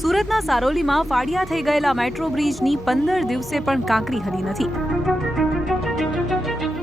સુરતના સારોલીમાં ફાડિયા થઈ ગયેલા મેટ્રો બ્રિજની પંદર દિવસે પણ કાંકરી હલી નથી.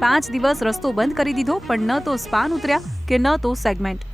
પાંચ દિવસ રસ્તો બંધ કરી દીધો, પણ ન તો સ્પાન ઉતર્યા કે ન તો સેગમેન્ટ.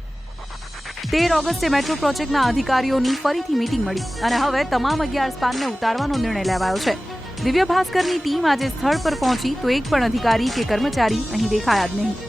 તેર ઓગસ્ટે મેટ્રો પ્રોજેક્ટના અધિકારીઓની ફરીથી મીટિંગ મળી અને હવે તમામ અગિયાર સ્પાનને ઉતારવાનો નિર્ણય લેવાયો છે. દિવ્ય ભાસ્કરની ટીમ આજે સ્થળ પર પહોંચી તો એક પણ અધિકારી કે કર્મચારી અહીં દેખાયા જ નહીં.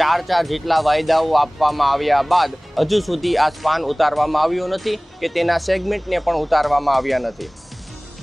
ચાર ચાર જેટલા વાયદાઓ આપવામાં આવ્યા બાદ હજુ સુધી આ સ્પાન ઉતારવામાં આવ્યો નથી કે તેના સેગમેન્ટને પણ ઉતારવામાં આવ્યા નથી.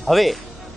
હવે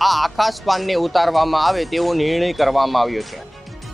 આ આખા સ્પાનને ઉતારવામાં આવે તેવો નિર્ણય કરવામાં આવ્યો છે.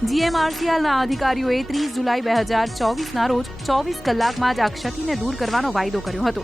જીએમઆરસીએલના અધિકારીઓએ ત્રીસ જુલાઈ બે હજાર ચોવીસના રોજ ચોવીસ કલાકમાં જ આ ક્ષતિને દૂર કરવાનો વાયદો કર્યો હતો.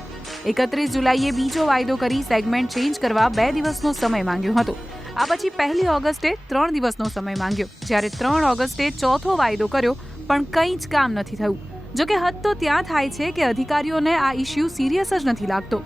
એકત્રીસ જુલાઈએ બીજો વાયદો કરી સેગમેન્ટ ચેન્જ કરવા બે દિવસનો સમય માંગ્યો હતો. આ પછી પહેલી ઓગસ્ટે ત્રણ દિવસનો સમય માંગ્યો. જ્યારે ત્રણ ઓગસ્ટે ચોથો વાયદો કર્યો પણ કંઈ જ કામ નથી થયું જો કે હદ તો ત્યાં થાય છે કે અધિકારીઓને આ ઇશ્યુ સિરિયસ જ નથી લાગતો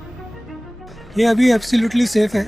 ये अभी एब्सोल्युटली सेफ है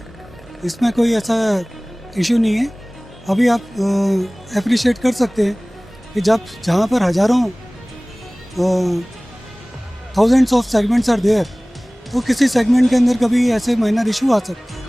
इसमें कोई ऐसा इशू नहीं है अभी आप अप्रिशिएट कर सकते हैं कि जब जहाँ पर हजारों thousands of segments are there तो किसी सेगमेंट के अंदर कभी ऐसे माइनर इशू आ सकते हैं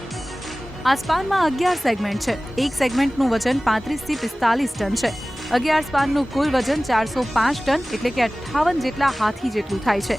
આ સ્પાનમાં અગિયાર સેગમેન્ટ છે એક સેગમેન્ટનું વજન પાંત્રીસથી પિસ્તાલીસ ટન છે અગિયાર સ્પાનનું કુલ વજન ચારસો પાંચ ટન, એટલે કે અઠ્ઠાવન જેટલા હાથી જેટલું થાય છે.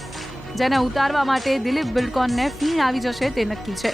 જેને ઉતારવા માટે દિલીપ બિલ્ડકોનને ફીણ આવી જશે તે નક્કી છે.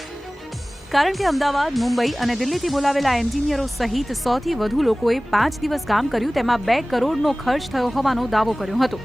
કારણ કે અમદાવાદ, મુંબઈ અને દિલ્હીથી બોલાવેલા એન્જિનિયરો સહિત સોથી વધુ લોકોએ પાંચ દિવસ કામ કર્યું, તેમાં બે કરોડનો ખર્ચ થયો હોવાનો દાવો કર્યો હતો.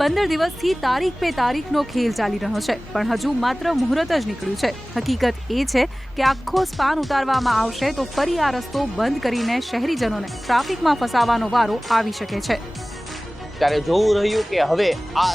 પંદર દિવસથી તારીખ પે તારીખનો ખેલ ચાલી રહ્યો છે. પણ હજુ માત્ર મુહૂર્ત જ નીકળ્યું છે. હકીકત એ છે કે આખો સ્પાન ઉતારવામાં આવશે તો ફરી આ રસ્તો બંધ કરીને શહેરીજનોને ટ્રાફિકમાં ફસાવાનો વારો આવી શકે છે. ત્યારે જોવું રહ્યું કે હવે આ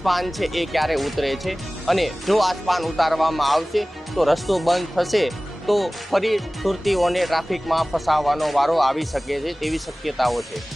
સ્પાન છે એ ક્યારે ઉતરે છે અને જો આ સ્પાન ઉતારવામાં આવશે તો રસ્તો બંધ થશે તો ફરી સુરતીઓને ટ્રાફિકમાં ફસાવવાનો વારો આવી શકે છે તેવી શક્યતાઓ છે.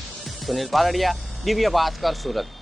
Sunil Pardiya Divya Bhaskar, Surat.